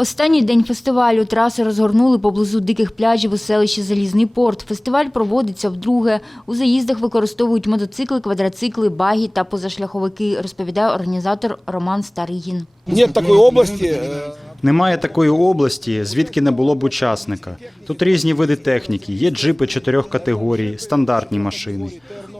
Останній день фестивалю траси розгорнули поблизу диких пляжів у селищі Залізний порт. Фестиваль проводиться вдруге. У заїздах використовують мотоцикли, квадроцикли, багі та позашляховики, розповідає організатор Роман Старигін. Нет такой области. э, Немає такої області, звідки не було б учасника. Тут різні види техніки, є джипи чотирьох категорій, стандартні машини.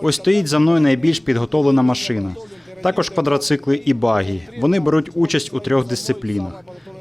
Ось стоїть за мною найбільш підготовлена машина. Також квадроцикли і багі. Вони беруть участь у трьох дисциплінах.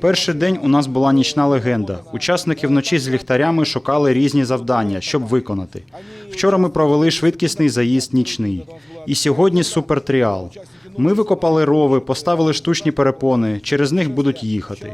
Перший день у нас була нічна легенда. Учасники вночі з ліхтарями шукали різні завдання, щоб виконати. Вчора ми провели швидкісний заїзд нічний. І сьогодні супертріал. Ми викопали рови, поставили штучні перепони, через них будуть їхати.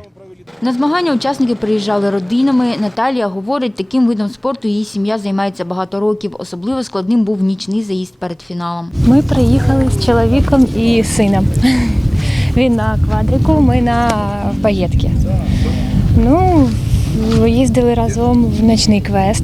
На змагання учасники приїжджали родинами. Наталія говорить, таким видом спорту її сім'я займається багато років. Особливо складним був нічний заїзд перед фіналом. Ми приїхали з чоловіком і сином. Він на квадрику, ми на багетці. Ну, їздили разом в ночний квест.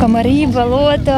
Комарі, болото.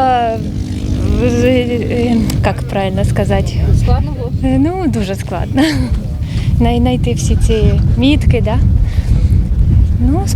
е, Як правильно сказати? Складно було? Е, Ну, дуже складно. Най- Знайти всі ці мітки, да?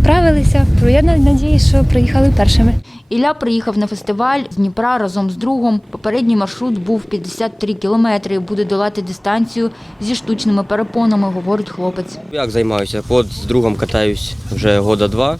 Справилися. Я надію, що приїхали першими. Ілля приїхав на фестиваль з Дніпра разом з другом. Попередній маршрут був 53 кілометри. Буде долати дистанцію зі штучними перепонами, говорить хлопець. Як займаюся? От з другом катаюсь вже года два.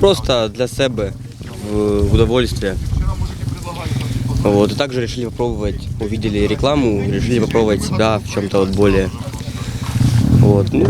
Просто для себе в удовольствие. Вот. И также решили попробовать, увидели рекламу, решили попробовать себя в чем-то вот более. Вот. Ну,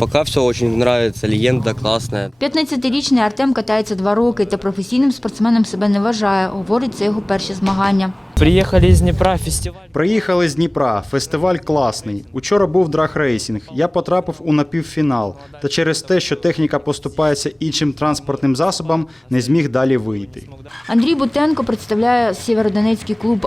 пока все очень нравится, легенда классная. 15-річний Артем катається два роки та професійним спортсменом себе не вважає. Говорить, це його перші змагання. Приехали из Днепра, фестиваль. Приїхали з Дніпра. Фестиваль класний. Учора був драг-рейсінг. Я потрапив у напівфінал. Та через те, що техніка поступається іншим транспортним засобам, не зміг далі вийти. Андрій Бутенко представляє Сєвєродонецький клуб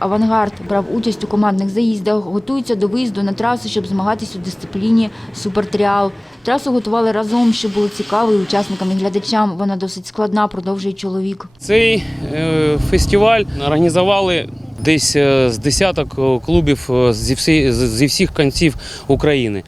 Авангард. Брав участь у командних заїздах, готується до виїзду на трасу, щоб змагатись у дисципліні супертріал. Трасу готували разом, щоб було цікаво і учасникам і глядачам. Вона досить складна, продовжує чоловік. Цей е, фестиваль організували десь е, з десяток е, клубів е, зі, всі, зі всіх кінців України.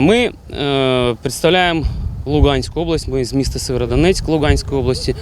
Ми представляємо Луганську область, ми з міста Северодонецьк Луганської області.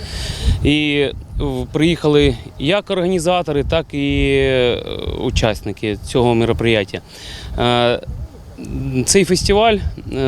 І приїхали як організатори, так і учасники цього мероприятия. Цей фестиваль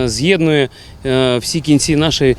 з'єднує всі кінці нашої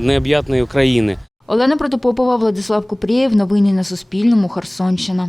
необ'ятної України. Олена Протопопова, Владислав Купрієв. Новини на Суспільному. Херсонщина.